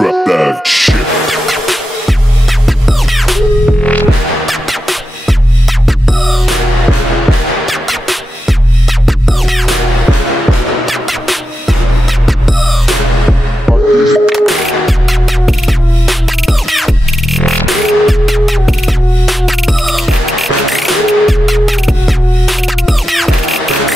strap that shit.